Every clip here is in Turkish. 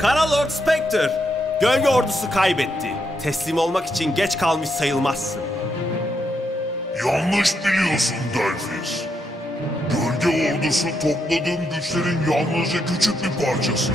Kara Lord Spectre. Gölge ordusu kaybetti. Teslim olmak için geç kalmış sayılmazsın. Yanlış biliyorsun Delphis. Gölge ordusu topladığım güçlerin yalnızca küçük bir parçası.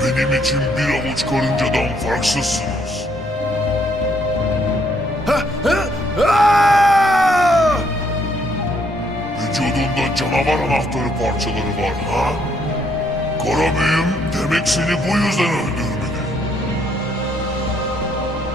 Benim için bir avuç karıncadan farksızsınız. Vücudunda canavar anahtarı parçaları var ha? Kara büyüm demek seni bu yüzden öldürmedi.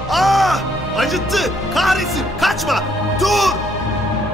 Aa! Acıttı! Kahretsin! Kaçma! Dur!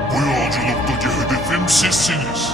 Bu yolculuktaki hedefim sizsiniz.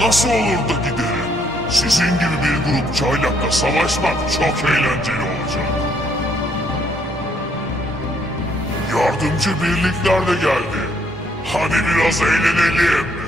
Nasıl olur da giderim? Sizin gibi bir grup çaylakla savaşmak çok eğlenceli olacak. Yardımcı birlikler de geldi. Hadi biraz eğlenelim.